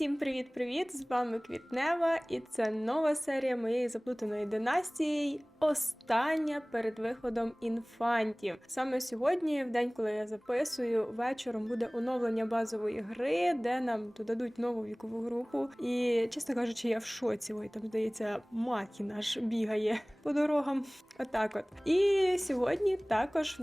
Усім привіт-привіт! З вами Квітнева, і це нова серія моєї заплутаної династії. Остання перед виходом інфантів. Саме сьогодні, в день, коли я записую, вечором буде оновлення базової гри, де нам додадуть нову вікову групу. І, чесно кажучи, я в шоці. Ой, там здається, Макі наш бігає по дорогам. Отак от. І сьогодні також в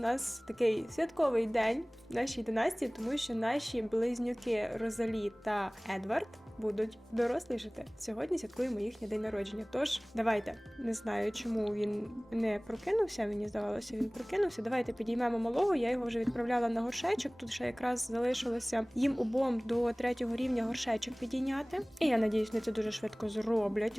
нас такий святковий день в нашій династії, тому що наші близнюки Розалі та Едвард будуть дорослішати. Сьогодні святкуємо їхній день народження. Тож давайте не знаю, чому він не прокинувся. Мені здавалося, він прокинувся. Давайте підіймемо малого. Я його вже відправляла на горшечок. Тут ще якраз залишилося їм обом до третього рівня горшечок підійняти. І я надіюсь, вони це дуже швидко зроблять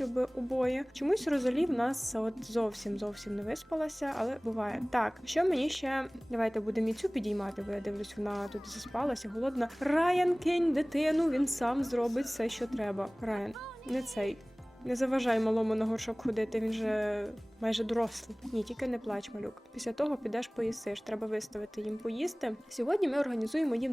оби обоє. Чомусь Розалі в нас от зовсім зовсім не виспалася, але буває. Так, що мені ще давайте будемо і цю підіймати, бо я дивлюсь, вона тут заспалася, голодна. Райан кинь дитину, він сам зробить все, що треба. Райан, не цей. Не заважай малому на горшок ходити, він же майже дорослий. Ні, тільки не плач, малюк. Після того підеш поїсиш. Треба виставити їм поїсти. Сьогодні ми організуємо їм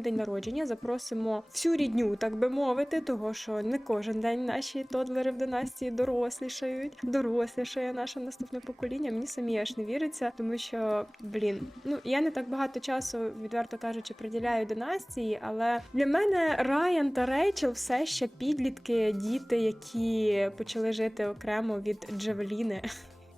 день народження. Запросимо всю рідню, так би мовити, того що не кожен день наші тодлери в династії дорослішають. Дорослішає наше наступне покоління. Мені самі аж не віриться, тому що блін, ну я не так багато часу, відверто кажучи, приділяю династії, але для мене Райан та Рейчел все ще підлітки, діти, які почали жити окремо від Джевеліни.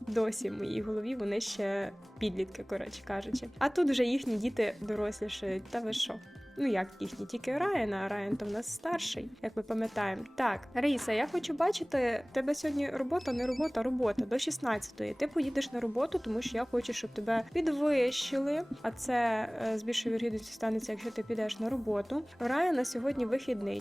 Досі в моїй голові вони ще підлітки, коротше кажучи. А тут вже їхні діти дорослішають. Та ви що? Ну як їхні, тільки Райана, а Райан то в нас старший, як ми пам'ятаємо. Так, Раїса, я хочу бачити тебе сьогодні робота, не робота, робота до 16-ї. Ти поїдеш на роботу, тому що я хочу, щоб тебе підвищили. А це е, з більшою вірогідністю станеться, якщо ти підеш на роботу. Райана сьогодні вихідний,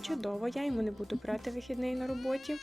чудово. Я йому не буду брати вихідний на роботі.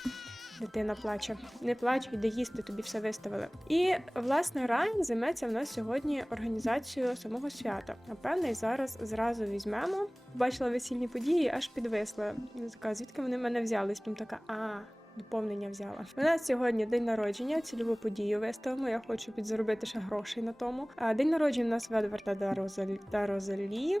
Дитина плаче. Не плач, іди їсти, тобі все виставили. І власне Райан займеться в нас сьогодні організацією самого свята. Напевне, зараз зразу візьмемо. Бачила весільні події, аж підвисла. Така, звідки вони мене взялись? Там така, а. Доповнення взяла. У нас сьогодні день народження, цільову подію виставимо. Я хочу підзаробити ще грошей на тому. А день народження у нас в Едварда та Розалі Розалі.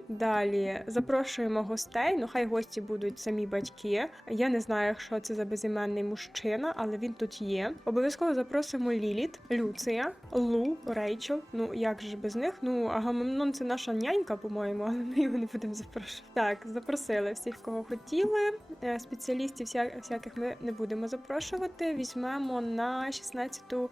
Далі запрошуємо гостей. Ну хай гості будуть самі батьки. Я не знаю, що це за безіменний мужчина, але він тут є. Обов'язково запросимо Ліліт, Люція, Лу, Рейчел. Ну як же без них? Ну Агамемнон це наша нянька, по-моєму, але ми його не будемо запрошувати. Так, запросили всіх, кого хотіли. Е, Спеціалістів всяких ми не будемо запрошувати. Візьмемо на 16-ту,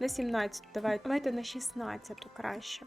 на 17 Давайте, давайте на 16-ту краще.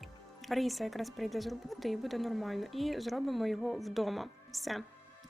Раїса якраз прийде з роботи і буде нормально. І зробимо його вдома. Все.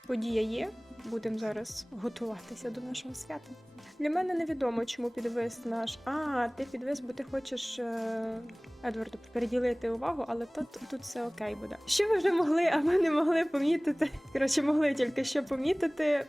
Подія є. Будемо зараз готуватися до нашого свята. Для мене невідомо, чому підвис наш. А, ти підвис, бо ти хочеш е... Едварду переділити увагу, але тут, тут все окей буде. Що ви вже могли, а ми не могли помітити? Коротше, могли тільки що помітити.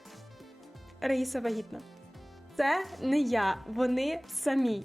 Раїса вагітна. Це не я, вони самі.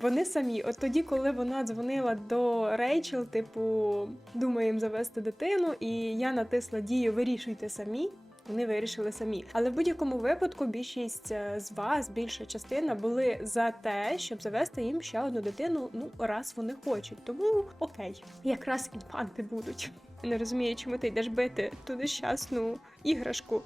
Вони самі. От тоді, коли вона дзвонила до Рейчел, типу, думаю їм завести дитину, і я натисла дію Вирішуйте самі. Вони вирішили самі. Але в будь-якому випадку більшість е, з вас, більша частина, були за те, щоб завести їм ще одну дитину, ну раз вони хочуть. Тому окей, якраз інфанти будуть. Не розумію, чому ти йдеш бити ту нещасну іграшку,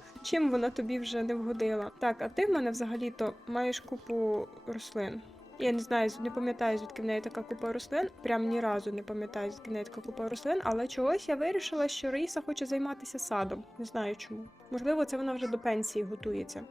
чим вона тобі вже не вгодила. Так, а ти в мене взагалі-то маєш купу рослин. Я не знаю, не пам'ятаю, звідки в неї така купа рослин. Прям ні разу не пам'ятаю, звідки в неї така купа рослин, але чогось я вирішила, що Раїса хоче займатися садом. Не знаю чому. Можливо, це вона вже до пенсії готується.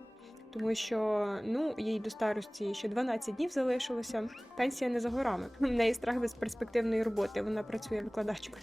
Тому що ну їй до старості ще 12 днів залишилося. Пенсія не за горами. В неї страх без перспективної роботи. Вона працює викладачкою.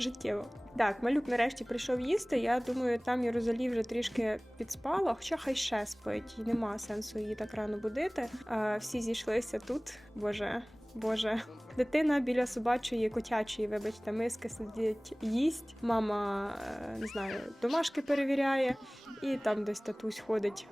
Життєво. Так, малюк нарешті прийшов їсти. Я думаю, там і Розалі вже трішки підспала, хоча хай ще спить, і нема сенсу її так рано будити. А, всі зійшлися тут. Боже, боже. Дитина біля собачої котячої, вибачте, миски сидить, їсть. Мама е, не знаю, домашки перевіряє, і там десь татусь ходить.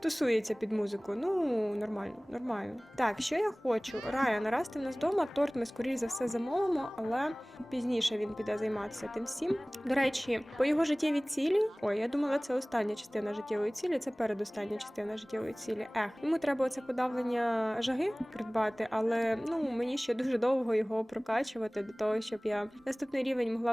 Тусується під музику. Ну, нормально, нормально. Так, що я хочу? Райан, раз ти в нас вдома, торт ми скоріш за все замовимо, але пізніше він піде займатися тим всім. До речі, по його життєвій цілі. Ой, я думала, це остання частина життєвої цілі, це передостання частина життєвої цілі. Ех, йому треба оце подавлення жаги придбати, але ну мені ще дуже довго його прокачувати до того, щоб я наступний рівень могла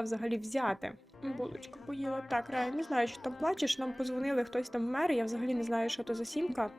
взагалі взяти. Булочку поїла. Так, Рай, не знаю, що там плачеш. Нам позвонили, хтось там вмер. Я взагалі не знаю, що то за сімка.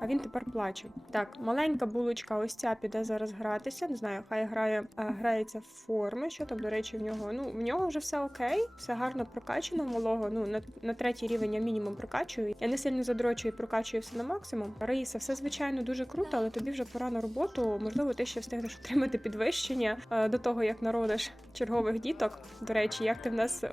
А він тепер плаче. Так, маленька булочка, ось ця піде зараз гратися. Не знаю, хай грає, а, грається в форми. Що там, до речі, в нього? Ну, в нього вже все окей, все гарно прокачано малого. Ну, на, на третій рівень я мінімум прокачую. Я не сильно задрочую прокачую все на максимум. Раїса, все звичайно дуже круто, але тобі вже пора на роботу. Можливо, ти ще встигнеш отримати підвищення е, до того, як народиш чергових діток. До речі, як ти в нас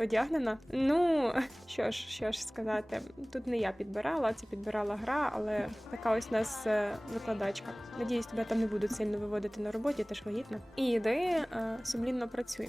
одягнена? Ну що ж, що ж сказати, тут не я підбирала, це підбирала гра, але така ось у нас е, викладачка. Надіюсь, тебе там не будуть сильно виводити на роботі, ти ж вагітна. І ідея сумлінно працює.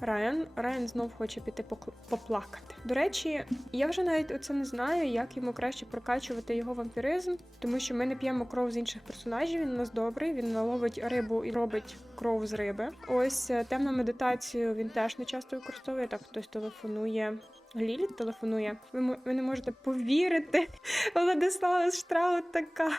Райан, Райан знов хоче піти поплакати. До речі, я вже навіть оце не знаю, як йому краще прокачувати його вампіризм, тому що ми не п'ємо кров з інших персонажів. Він у нас добрий, він наловить рибу і робить кров з риби. Ось е, темну медитацію він теж не часто використовує. Так хтось телефонує. Ліліт телефонує. Ви, ви не можете повірити. Владислава Штрау така.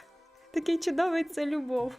Такий чудовий це любов.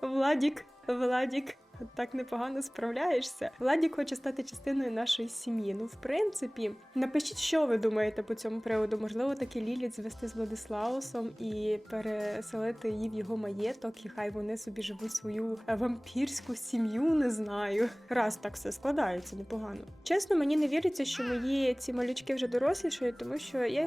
Владік, Владік, так непогано справляєшся. Владік хоче стати частиною нашої сім'ї. Ну, в принципі, напишіть, що ви думаєте по цьому приводу. Можливо, таки Ліліт звести з Владислаусом і переселити її в його маєток, і хай вони собі живуть свою вампірську сім'ю, не знаю. Раз так все складається непогано. Чесно, мені не віриться, що мої ці малючки вже дорослішають, тому що я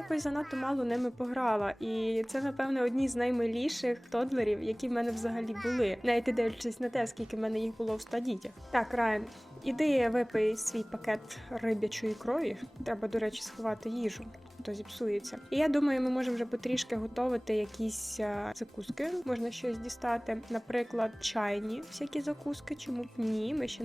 якось занадто мало ними пограла. І це, напевне, одні з наймиліших тодлерів, які в мене взагалі були. Навіть дивлячись на те, скільки в мене їх було в ста дітях. Так, Райан, іди випий свій пакет рибячої крові. Треба, до речі, сховати їжу. То зіпсується. І я думаю, ми можемо вже потрішки готувати якісь закуски. Можна щось дістати, наприклад, чайні всякі закуски. Чому б ні? Ми ще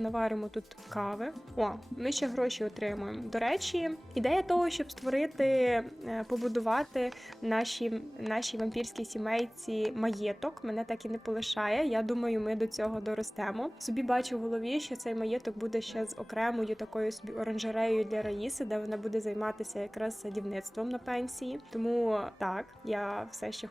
наваримо тут кави. О, ми ще гроші отримуємо. До речі, ідея того, щоб створити, е, побудувати наші, нашій вампірській сімейці маєток, мене так і не полишає. Я думаю, ми до цього доростемо. Собі бачу в голові, що цей маєток буде ще з окремою такою собі оранжереєю для Раїси, де вона буде займатися якраз садівництвом на пенсії. Тому так, я все ще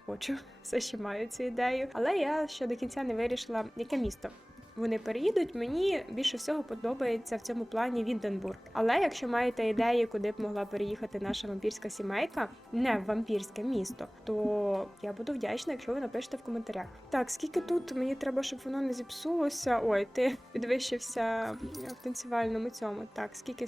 хочу, все ще маю цю ідею. Але я ще до кінця не вирішила, яке місто. Вони переїдуть. Мені більше всього подобається в цьому плані Віденбург. Але якщо маєте ідеї, куди б могла переїхати наша вампірська сімейка, не в вампірське місто, то я буду вдячна, якщо ви напишете в коментарях. Так, скільки тут мені треба, щоб воно не зіпсулося. Ой, ти підвищився в танцювальному цьому. Так, скільки,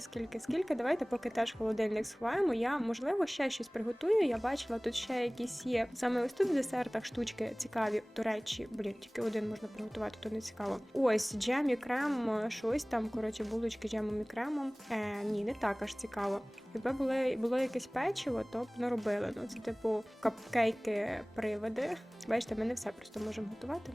скільки, скільки. Давайте, поки теж холодильник сховаємо. Я можливо ще щось приготую. Я бачила, тут ще якісь є саме ось тут в десертах штучки цікаві. До речі, блін, тільки один можна приготувати, то не цікаво. Ось джем і крем, е, щось там, коротше, булочки джемом і кремом. Е, ні, не так аж цікаво. Якби були, було якесь печиво, то б наробили. Ну, це типу капкейки привиди. Бачите, ми не все просто можемо готувати.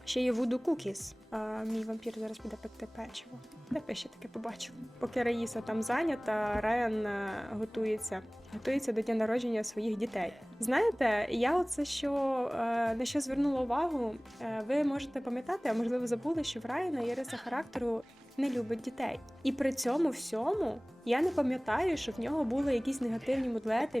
Ще є Voodoo Cookies. А, мій вампір зараз піде пекти печиво. Де пише таке побачу. Поки Раїса там зайнята, Райан е, готується. Готується до дня народження своїх дітей. Знаєте, я оце що е, на що звернула увагу, е, ви можете пам'ятати, а можливо забули, що в Райана є риса характеру не любить дітей. І при цьому всьому я не пам'ятаю, що в нього були якісь негативні мудлети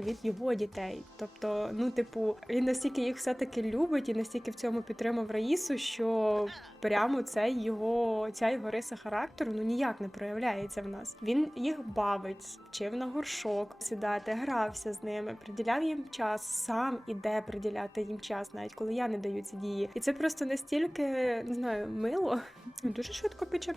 від його дітей. Тобто, ну, типу, він настільки їх все-таки любить і настільки в цьому підтримав Раїсу, що прямо цей його ця його риса характеру ну ніяк не проявляється в нас. Він їх бавить, вчив на горшок сідати, грався з ними, приділяв їм час, сам іде приділяти їм час, навіть коли я не даю ці дії. І це просто настільки не знаю, мило. Дуже швидко пече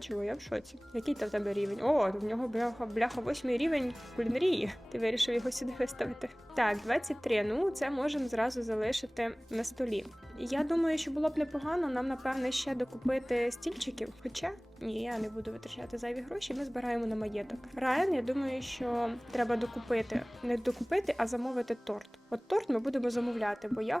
я в шоці. Який там в тебе рівень? О, в нього бляха, бляха восьмий рівень кулінарії. Ти вирішив його сюди виставити. Так, 23. Ну, це можемо зразу залишити на столі. Я думаю, що було б непогано нам, напевне, ще докупити стільчиків. Хоча ні, я не буду витрачати зайві гроші. Ми збираємо на маєток. Райан, я думаю, що треба докупити, не докупити, а замовити торт. От торт ми будемо замовляти, бо я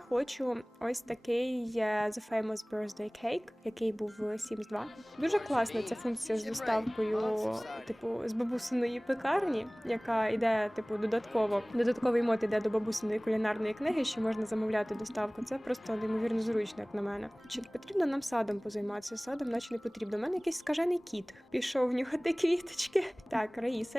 хочу ось такий е, The Famous Birthday Cake, який був в Sims 2. Дуже класна ця функція з доставкою, типу, з бабусиної пекарні, яка йде, типу, додатково. Додатковий мод іде до бабусиної кулінарної книги, що можна замовляти доставку. Це просто неймовірно зручно, як на мене. Чи потрібно нам садом позайматися? Садом, наче не потрібно. У мене якийсь скажений кіт. Пішов нюхати квіточки. Так, Раїса,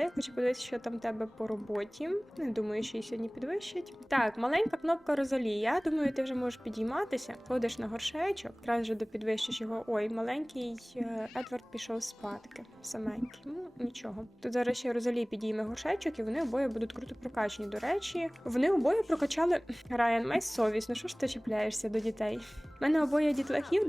я хочу подивитися, що там тебе по роботі. Не думаю, що її сьогодні підвищать. Так, маленька кнопка Розалі. Я думаю, ти вже можеш підійматися. Ходиш на горшечок, одразу до підвищиш його. Ой, маленький е, Едвард пішов спадки. Саменький. Ну, нічого. Тут зараз ще Розалі підійме горшечок, і вони обоє будуть круто прокачені. До речі, вони обоє прокачали. Райан, май совість, ну що ж ти чіпляєшся до дітей? У мене обоє дітлахів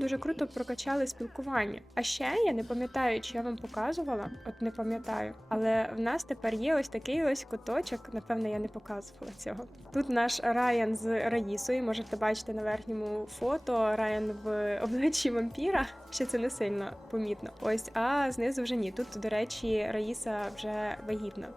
дуже круто прокачали спілкування. А ще я не пам'ятаю, чи я вам показувала, от не пам'ятаю. Але в нас тепер є ось такий ось куточок. Напевно, я не показувала цього. Тут наш Райан з Раїсою. Можете бачити на верхньому фото Райан в обличчі вампіра. Ще це не сильно помітно. Ось, а знизу вже ні. Тут, до речі, Раїса вже вагітна.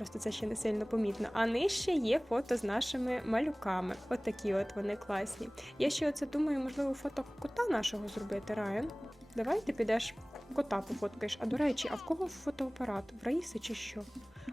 Просто це ще не сильно помітно. А нижче є фото з нашими малюками. От такі от вони класні. Я ще оце думаю, можливо, фото кота нашого зробити, Райан. Давай ти підеш кота пофоткаєш. А до речі, а в кого фотоапарат? В Раїси чи що?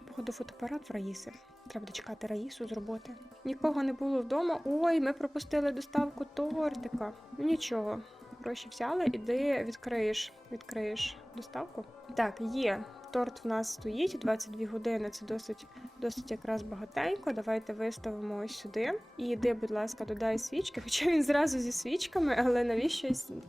Походу, фотоапарат в Раїси. Треба дочекати Раїсу з роботи. Нікого не було вдома. Ой, ми пропустили доставку тортика. Ну нічого. Гроші взяли, іди відкриєш. Відкриєш доставку. Так, є. Торт в нас стоїть 22 години. Це досить досить якраз багатенько. Давайте виставимо ось сюди. І йди, будь ласка, додай свічки. Хоча він зразу зі свічками, але навіщось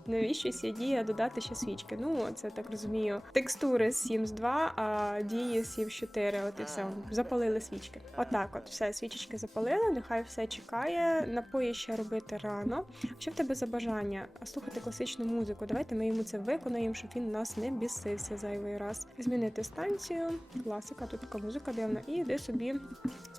навіщось є дія додати ще свічки. Ну, це так розумію. Текстури з Sims 2, а дії з Sims 4. От і все. Запалили свічки. Отак, от, все, свічечки запалили, нехай все чекає. Напої ще робити рано. Що в тебе за бажання? Слухати класичну музику. Давайте ми йому це виконаємо, щоб він нас не бісився зайвий раз. Змінити станцію, класика, тут така музика дивна, і йди собі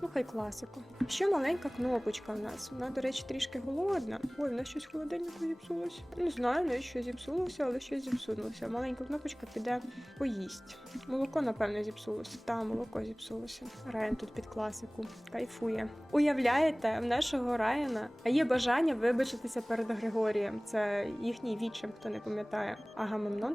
слухай класику. Ще маленька кнопочка в нас. Вона, до речі, трішки голодна. Ой, в нас щось в холодильнику зіпсулося. Не знаю, не що зіпсулося, але щось зіпсунулося. Маленька кнопочка піде поїсть. Молоко, напевно, зіпсулося. Та, молоко зіпсулося. Райан тут під класику. Кайфує. Уявляєте, в нашого Райана є бажання вибачитися перед Григорієм. Це їхній вічим, хто не пам'ятає. Ага, Мемнон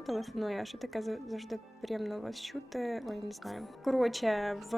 телефонує. А що таке завжди приємно вас чути? Ой, не знаю. Коротше, в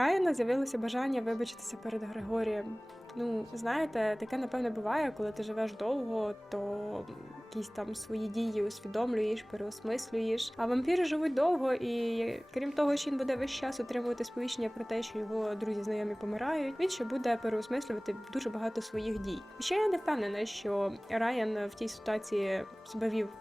Райана з'явилося бажання вибачитися перед Григорієм. Ну, знаєте, таке напевне буває, коли ти живеш довго, то якісь там свої дії усвідомлюєш, переосмислюєш. А вампіри живуть довго, і крім того, що він буде весь час отримувати сповіщення про те, що його друзі знайомі помирають. Він ще буде переосмислювати дуже багато своїх дій. Ще я не впевнена, що Райан в тій ситуації себе вів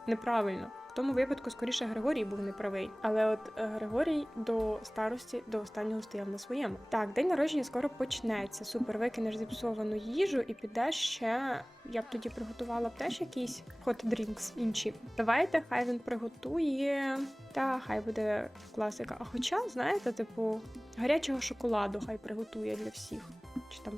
неправильно. Тому випадку, скоріше, Григорій був неправий. Але от е, Григорій до старості до останнього стояв на своєму. Так, день народження скоро почнеться. Супер, викинеш зіпсовану їжу і підеш ще. Я б тоді приготувала б теж hot drinks інші. Давайте, хай він приготує. Та хай буде класика. А хоча, знаєте, типу, гарячого шоколаду хай приготує для всіх. Чи там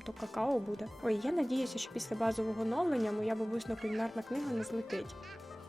то какао буде? Ой, я надіюся, що після базового оновлення моя бабусна кулінарна книга не злетить.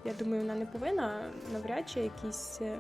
Я думаю, вона не повинна навряд чи якісь е,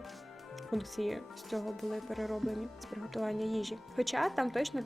функції з цього були перероблені з приготування їжі. Хоча там точно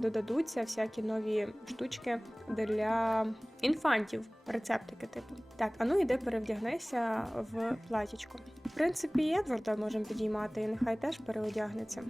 додадуться всякі нові штучки для інфантів, рецептики, типу. Так, а ну іди перевдягнися в платічко. В принципі, Едварда можемо підіймати, і нехай теж переодягнеться.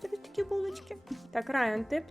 Тут такі булочки. Так, Райан, ти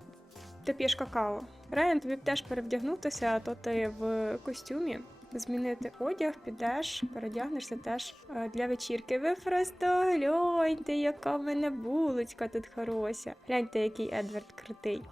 ти п'єш какао. Райан, тобі б теж перевдягнутися, а то ти в костюмі змінити одяг, підеш, передягнешся теж е, для вечірки. Ви просто гляньте, яка в мене булочка тут хороша. Гляньте, який Едвард крутий.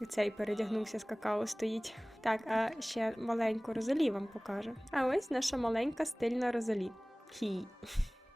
І цей передягнувся з какао стоїть. Так, а ще маленьку Розалі вам покажу. А ось наша маленька стильна Розалі. Хі.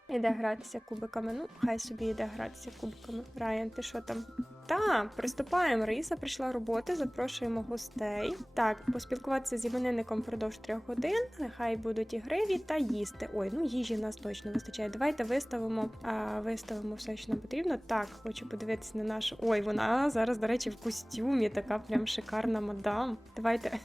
Іде гратися кубиками. Ну, хай собі йде гратися кубиками. Райан, ти що там? Та, приступаємо. Раїса прийшла роботи, запрошуємо гостей. Так, поспілкуватися з іменинником впродовж трьох годин. Нехай будуть ігриві та їсти. Ой, ну їжі нас точно вистачає. Давайте виставимо, а, виставимо все, що нам потрібно. Так, хочу подивитися на нашу. Ой, вона зараз, до речі, в костюмі, така прям шикарна мадам. Давайте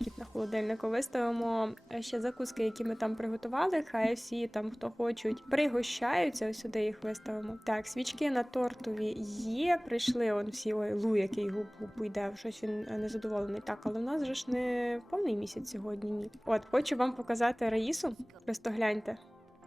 на холодильнику виставимо ще закуски, які ми там приготували. Хай всі там, хто хочуть, пригощаються. Ось сюди їх виставимо. Так, свічки на тортові є. Прийшли всі ой, Лу, який губ йде, щось він незадоволений. Так, але в нас же ж не повний місяць сьогодні. Ні. От, хочу вам показати Раїсу. Просто гляньте.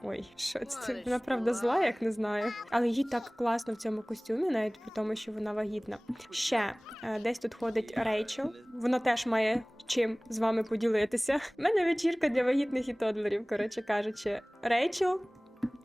Ой, що це? Вона правда зла, як не знаю. Але їй так класно в цьому костюмі, навіть при тому, що вона вагітна. Ще е, десь тут ходить Рейчел. Вона теж має чим з вами поділитися. У мене вечірка для вагітних і тодлерів, коротше кажучи, Рейчел.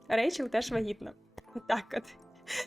Рейчел теж вагітна. Отак от.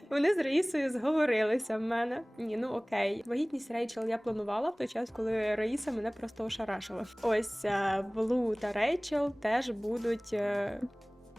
Вони з Раїсою зговорилися в мене. Ні, ну окей. Вагітність Рейчел я планувала в той час, коли Раїса мене просто ошарашила. Ось е, Блу та Рейчел теж будуть, е,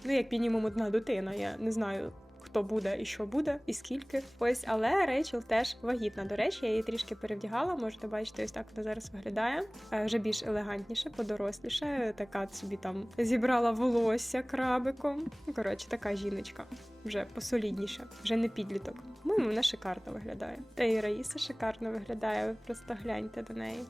ну як мінімум, одна дитина. Я не знаю. Хто буде і що буде, і скільки. Ось, але Рейчел теж вагітна. До речі, я її трішки перевдягала. Можете бачити, ось так вона зараз виглядає. Е, Вже більш елегантніше, подоросліше. Така собі там зібрала волосся крабиком. Ну, коротше, така жіночка. Вже посолідніше, вже не підліток. Моєму вона шикарно виглядає. Та і Раїса шикарно виглядає. Ви просто гляньте до неї.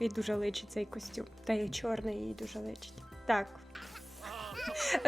Їй дуже личить цей костюм. Та й чорний їй дуже личить. Так.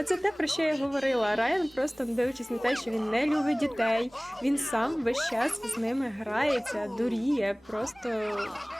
Це те, про що я говорила. Райан просто не дивлячись на те, що він не любить дітей. Він сам весь час з ними грається, дуріє, просто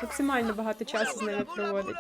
максимально багато часу з ними проводить.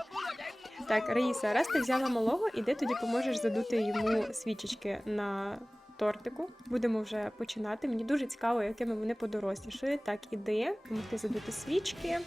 Так, Раїса, раз ти взяла малого, іди тоді поможеш задути йому свічечки на тортику. Будемо вже починати. Мені дуже цікаво, якими вони подорослішають. Так, іди, допомогти задути свічки.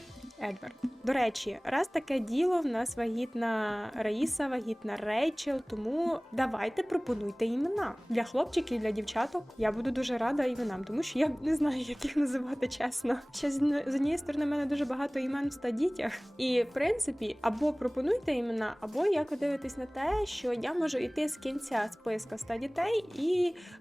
Едвард. До речі, раз таке діло, в нас вагітна Раїса, вагітна Рейчел, тому давайте пропонуйте імена для хлопчиків, для дівчаток. Я буду дуже рада іменам, тому що я не знаю, як їх називати чесно. Ще з однієї сторони, в мене дуже багато імен в ста дітях. І в принципі, або пропонуйте імена, або як ви дивитесь на те, що я можу йти з кінця списка ста дітей і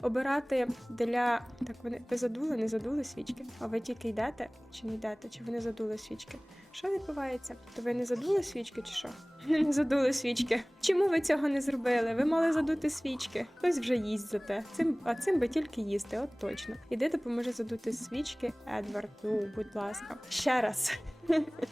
обирати для так. Вони ви задули, не задули свічки? А ви тільки йдете чи не йдете? Чи вони задули свічки? Що відбувається? То ви не задули свічки, чи що? Не задули свічки. Чому ви цього не зробили? Ви мали задути свічки. Хтось вже їсть за те. Цим, а цим би тільки їсти, от точно. Іди допоможи задути свічки Едварду, будь ласка. Ще раз.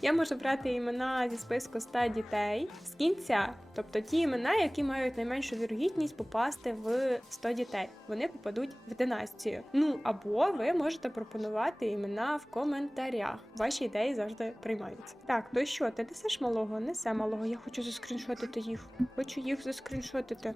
Я можу брати імена зі списку 100 дітей з кінця, тобто ті імена, які мають найменшу вірогідність попасти в 100 дітей. Вони попадуть в династію. Ну або ви можете пропонувати імена в коментарях. Ваші ідеї завжди приймаються. Так, то що, ти несеш малого? Несе малого. Я хочу заскріншотити їх. Хочу їх заскріншотити.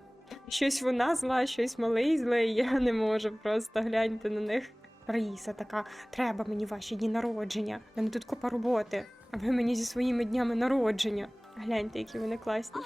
Щось вона зла, щось малий злий. Я не можу просто гляньте на них. Раїса така, треба мені ваші дні народження. У мене тут купа роботи. А ви мені зі своїми днями народження. Гляньте, які вони класні.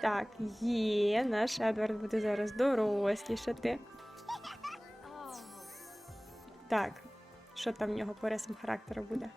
Так, є, наш Едвард буде зараз дорослішати. Так, що там в нього по рисам характеру буде?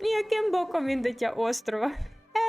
Яким боком він дитя острова?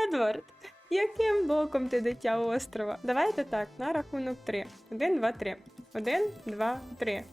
Едвард! Яким боком ти дитя острова? Давайте так, на рахунок 3. 1, 2, 3. 1, 2, 3.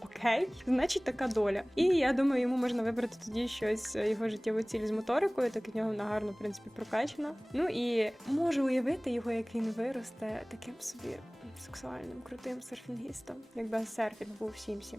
Окей, значить така доля. І я думаю, йому можна вибрати тоді щось е, його життєву ціль з моторикою, так як в нього вона гарно, в принципі, прокачана. Ну і можу уявити його, як він виросте таким собі сексуальним, крутим серфінгістом, якби серфінг був в Сімсі.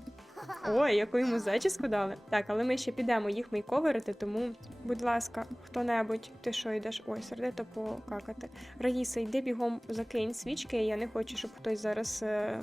Ой, яку йому зачіску дали. Так, але ми ще підемо їх мейковерити, тому, будь ласка, хто-небудь, ти що йдеш? Ой, сердито покакати. Раїса, йди бігом закинь свічки. Я не хочу, щоб хтось зараз, е,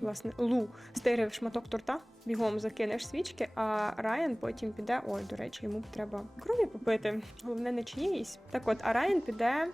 власне, лу стирив шматок торта. Бігом закинеш свічки, а Райан потім піде. Ой, до речі, йому треба крові попити. Головне, не чиїсь. Так от, а Райан піде.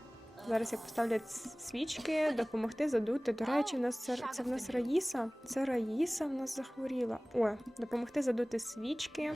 Зараз як поставлять свічки, допомогти задути. До речі, в нас це, це в нас Раїса. Це Раїса в нас захворіла. Ой, допомогти задути свічки.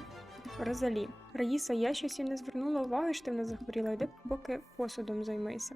Розалі. Раїса, я щось і не звернула уваги, що ти в нас захворіла. Йди поки посудом займайся.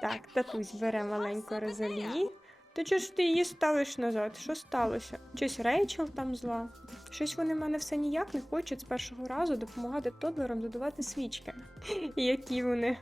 Так, татусь бере маленьку Розалі. То чого ж ти її ставиш назад? Що сталося? Щось Рейчел там зла. Щось вони в мене все ніяк не хочуть з першого разу допомагати тодлерам задувати свічки. Які вони.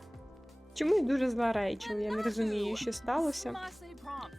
Чому я дуже зла Рейчел? Я не розумію, що сталося.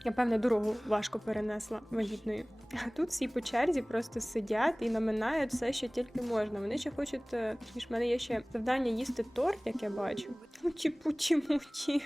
Я певне дорогу важко перенесла вагітною. А тут всі по черзі просто сидять і наминають все, що тільки можна. Вони ще хочуть, е, ніж в мене є ще завдання їсти торт, як я бачу. Мучі-пучі-мучі.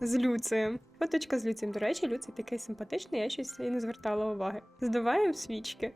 З Люциєм. Фоточка з Люцієм. До речі, Люцій такий симпатичний, я щось і не звертала уваги. Здуваємо свічки.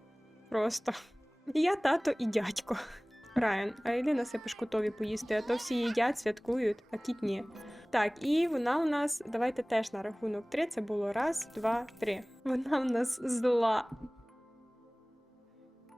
Просто. І я тато і дядько. Райан, а йди насипиш котові поїсти, а то всі їдять, святкують, а кіт ні. Так, і вона у нас, давайте теж на рахунок три. Це було раз, два, три. Вона у нас зла.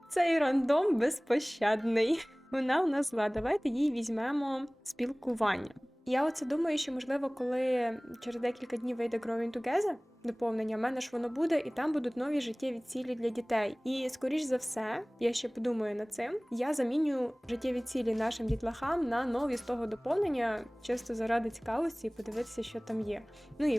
Цей рандом безпощадний. Вона у нас зла. Давайте їй візьмемо спілкування. Я оце думаю, що можливо, коли через декілька днів вийде Growing Together, доповнення. У мене ж воно буде, і там будуть нові життєві цілі для дітей. І скоріш за все, я ще подумаю над цим. Я заміню життєві цілі нашим дітлахам на нові з того доповнення, чисто заради цікавості і подивитися, що там є. Ну і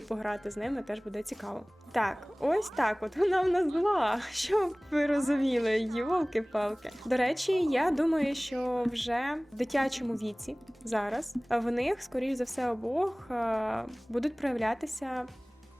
пограти з ними теж буде цікаво. Так, ось так. От вона в нас була. Щоб ви розуміли, йолки-палки. До речі, я думаю, що вже в дитячому віці зараз в них, скоріш за все, обох е, будуть проявлятися.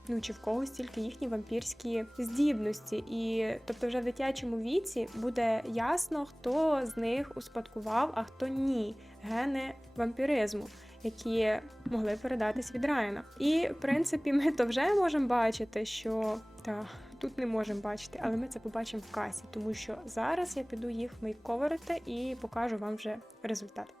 Ну, чи в когось тільки їхні вампірські здібності, і тобто, вже в дитячому віці буде ясно, хто з них успадкував, а хто ні, гени вампіризму, які могли передатись від Райана. І в принципі, ми то вже можемо бачити, що та тут не можемо бачити, але ми це побачимо в касі, тому що зараз я піду їх мейковерити і покажу вам вже результат.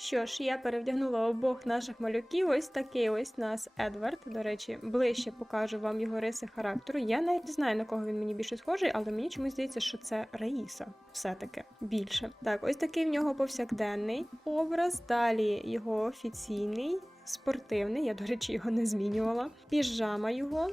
Що ж, я перевдягнула обох наших малюків. Ось такий ось нас Едвард. До речі, ближче покажу вам його риси характеру. Я навіть не знаю, на кого він мені більше схожий, але мені чомусь здається, що це Раїса. Все-таки більше. Так, ось такий в нього повсякденний образ. Далі його офіційний, спортивний. Я, до речі, його не змінювала. Піжама його.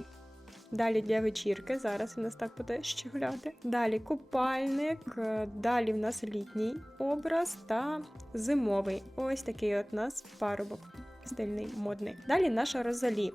Далі для вечірки, зараз він нас так буде ще гуляти. Далі купальник, далі в нас літній образ та зимовий. Ось такий от у нас парубок. Стильний, модний. Далі наша Розалі.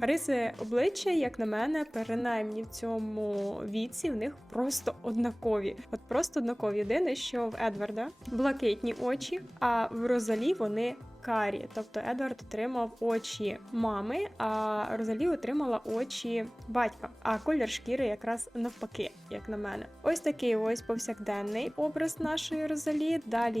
Риси обличчя, як на мене, принаймні в цьому віці в них просто однакові. От просто однакові. Єдине, що в Едварда блакитні очі, а в Розалі вони карі. Тобто Едвард отримав очі мами, а Розалі отримала очі батька. А колір шкіри якраз навпаки, як на мене. Ось такий ось повсякденний образ нашої Розалі. Далі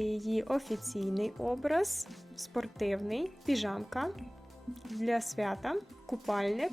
її офіційний образ, спортивний, піжамка для свята, купальник,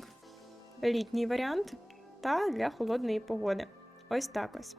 літній варіант та для холодної погоди. Ось так ось.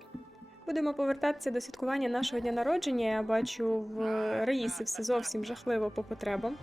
Будемо повертатися до святкування нашого дня народження. Я бачу в Раїсі все зовсім жахливо по потребам.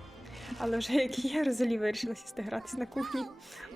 Але вже як є, Розалі вирішила сісти гратись на кухні.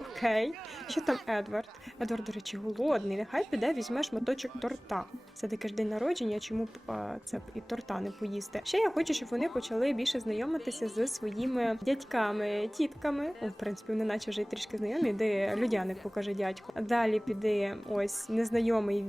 Окей. Що там Едвард? Едвард, до речі, голодний. Нехай піде, візьме шматочок торта. Це таке ж день народження, чому б а, це б і торта не поїсти. Ще я хочу, щоб вони почали більше знайомитися з своїми дядьками, тітками. О, в принципі, вони наче вже трішки знайомі, де людяник покаже дядько. Далі піде ось незнайомий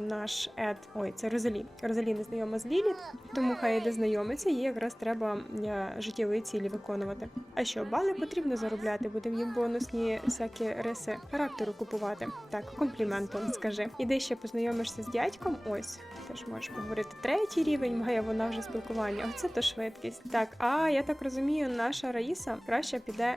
наш Ед, ой, це Розалі. Розалі не знайома з Ліліт, тому хай йде знайомиться, їй якраз треба е, життєві цілі виконувати. А що, бали потрібно заробляти, будемо їм бонусні всякі риси характеру купувати. Так, компліментом скажи. Іди ще познайомишся з дядьком. Ось теж можеш поговорити. Третій рівень має вона вже спілкування. Оце то швидкість. Так, а я так розумію, наша Раїса краще піде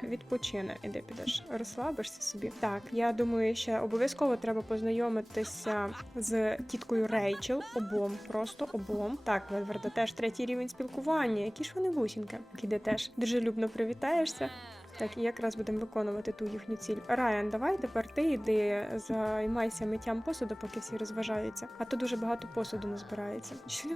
відпочине. Іди підеш, розслабишся собі. Так, я думаю, ще обов'язково треба познайомитися з тіткою Рейчел. Обом, просто обом. Так, Вельверда теж третій рівень спілкування. Які ж вони бусінки? Іде теж дружелюбно привітаєшся. Так, і якраз будемо виконувати ту їхню ціль. Райан, давай тепер ти йди займайся миттям посуду, поки всі розважаються. А то дуже багато посуду назбирається. Що на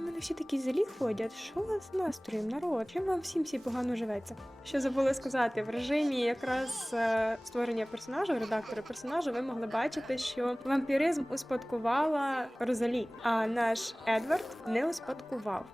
мене всі такі злі ходять? Що у вас з настроєм, народ? Чим вам всім всі погано живеться? Що забули сказати, в режимі якраз е, створення персонажу, редактора персонажу, ви могли бачити, що вампіризм успадкувала Розалі, а наш Едвард не успадкував.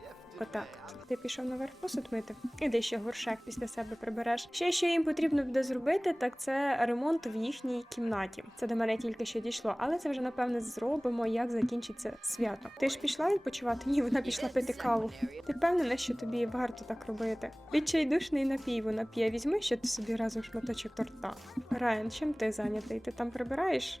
Отак. Ти пішов наверх посуд мити. Іди ще горшек після себе прибереш. Ще що їм потрібно буде зробити, так це ремонт в їхній кімнаті. Це до мене тільки що дійшло, але це вже напевне зробимо, як закінчиться свято. Ти ж пішла відпочивати? Ні, вона пішла пити каву. Ти впевнена, що тобі варто так робити? Відчайдушний напій вона п'є. Візьми ще ти собі разом шматочок торта. Райан, чим ти зайнятий? Ти там прибираєш?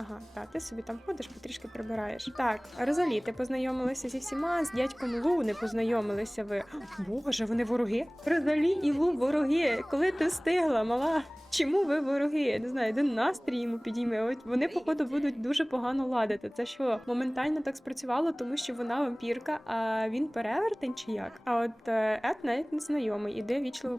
Ага, так, ти собі там ходиш, потрішки прибираєш. Так, Розалі, ти познайомилася зі всіма, з дядьком Лу не познайомилися ви. Боже, вони вороги? Розалі і Лу вороги. Коли ти встигла, мала? Чому ви вороги? Я не знаю, один настрій йому підійме. От вони, походу, будуть дуже погано ладити. Це що, моментально так спрацювало, тому що вона вампірка, а він перевертень чи як? А от е, Ед навіть не знайомий. Іде вічливо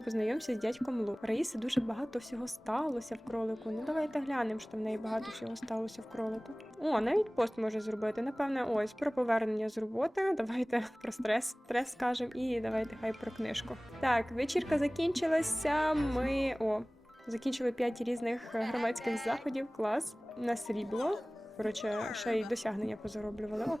познайомся з дядьком Лу. Раїси дуже багато всього сталося в кролику. Ну давайте глянемо, що в неї багато всього сталося в кролика. О, навіть пост може зробити. Напевне, ось про повернення з роботи. Давайте про стрес, стрес скажемо, і давайте хай про книжку. Так, вечірка закінчилася. Ми о. Закінчили п'ять різних громадських заходів. Клас на срібло. Коротше, ще й досягнення позароблювали. От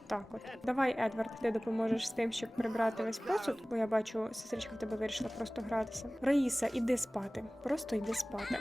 так от. Давай, Едвард, ти допоможеш з тим, щоб прибрати весь посуд, бо я бачу, сестричка в тебе вирішила просто гратися. Раїса, іди спати. Просто йди спати.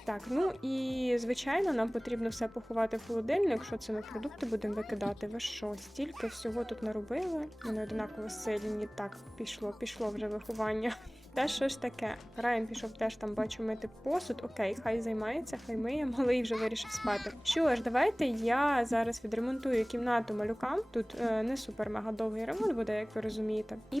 Так, ну і звичайно, нам потрібно все поховати в холодильник. Що це ми продукти будемо викидати? Ви що? Стільки всього тут наробили? Вони однаково сильні. Так, пішло, пішло вже виховання. Те що ж таке? Райан пішов теж там, бачу, мити посуд. Окей, хай займається, хай миє, малий вже вирішив спати. Що ж, давайте я зараз відремонтую кімнату малюкам. Тут е, не супер мега довгий ремонт буде, як ви розумієте, і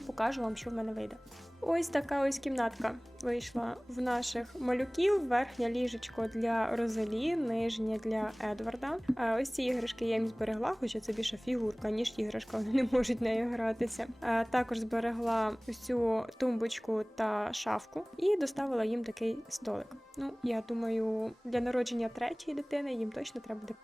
покажу вам, що в мене вийде. Ось така ось кімнатка вийшла в наших малюків. Верхня ліжечко для Розалі, нижня для Едварда. А ось ці іграшки я їм зберегла, хоча це більше фігурка, ніж іграшка, вони не можуть нею гратися. А також зберегла ось тумбочку та шафку і доставила їм такий столик. Ну, я думаю, для народження третьої дитини їм точно треба буде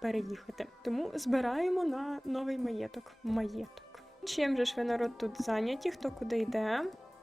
переїхати. Тому збираємо на новий маєток. Маєток. Чим же ж ви народ тут зайняті? Хто куди йде?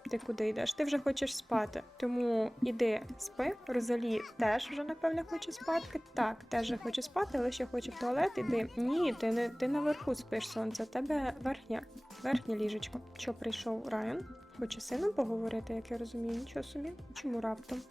Ти куди йдеш? Ти вже хочеш спати. Тому іди спи. Розалі теж вже напевне хоче спати. Так, теж вже хоче спати, але ще хоче в туалет. Іди. Ні, ти не ти наверху спиш сонце. Тебе верхня, верхнє ліжечко. Що прийшов Райан? Хоче сином поговорити, як я розумію. Нічого собі. Чому раптом?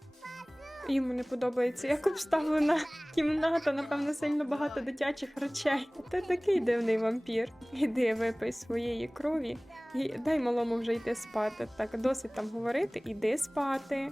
Йому не подобається, як обставлена кімната, напевно, сильно багато дитячих речей. Ти такий дивний вампір. Іди випий своєї крові і дай малому вже йти спати. Так, досить там говорити, іди спати.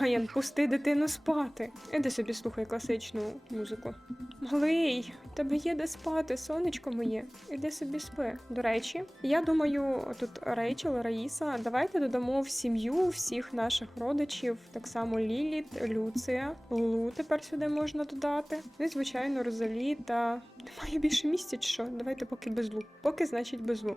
Райан, пусти дитину спати. Іди собі слухай класичну музику. Малий, тебе є де спати, сонечко моє. Іди собі спи. До речі, я думаю, тут Рейчел, Раїса, давайте додамо в сім'ю всіх наших родичів, так само Ліліт, Люція, Лу тепер сюди можна додати. І, звичайно, Розалі та немає більше місця, чи що? Давайте поки без Лу. Поки, значить, без Лу.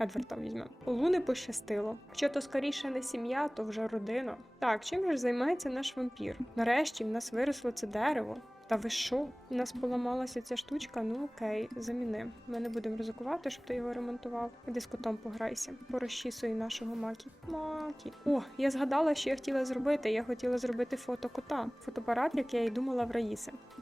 Едварда візьмемо. Лу пощастило. Якщо то скоріше не сім'я, то вже родина. Так, чим же займається наш вампір? Нарешті в нас виросло це дерево. Та ви що? У нас поламалася ця штучка, ну окей, заміни. Ми не будемо ризикувати, щоб ти його ремонтував. Іди з котом пограйся. Порозчісуй нашого макі. Макі. О, я згадала, що я хотіла зробити. Я хотіла зробити фото кота. Фотоапарат, як я й думала в Раїси.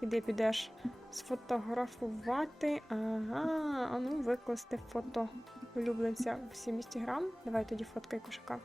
Іди підеш сфотографувати. Ага, а ну викласти фото улюбленця в 7 інстаграм. Давай тоді фоткай кошака.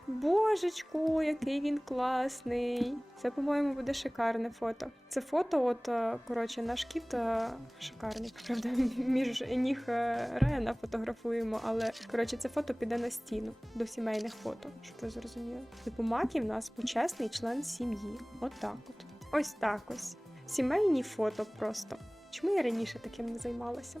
Божечку, який він класний. Це, по-моєму, буде шикарне фото. Це фото, от, е, коротше, наш кіт е, шикарний. Правда, між ніг е, Рена фотографуємо, але коротше, це фото піде на стіну до сімейних фото, щоб ви зрозуміли. Типу, Макі в нас почесний член сім'ї. От так от. Ось так ось. Сімейні фото просто. Чому я раніше таким не займалася?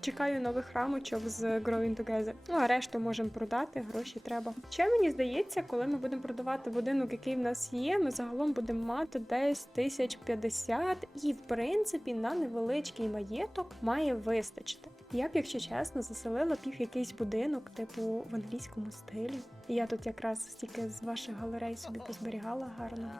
Чекаю нових рамочок з Growing Together. Ну а решту можемо продати, гроші треба. Ще мені здається, коли ми будемо продавати будинок, який в нас є, ми загалом будемо мати десь 1050 і, в принципі, на невеличкий маєток має вистачити. Я б, якщо чесно, заселила їх якийсь будинок, типу в англійському стилі. Я тут якраз стільки з ваших галерей собі позберігала гарно.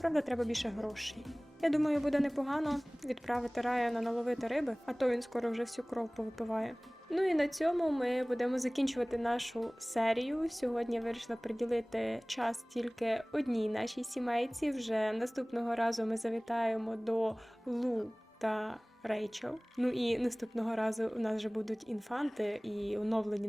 Правда, треба більше грошей. Я думаю, буде непогано відправити Райана наловити риби, а то він скоро вже всю кров повипиває. Ну і на цьому ми будемо закінчувати нашу серію. Сьогодні вирішила приділити час тільки одній нашій сімейці. Вже наступного разу ми завітаємо до Лу та Рейчел. Ну і наступного разу у нас вже будуть інфанти і оновлені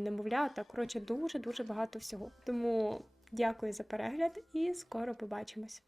немовлята. Коротше, дуже дуже багато всього. Тому дякую за перегляд і скоро побачимось.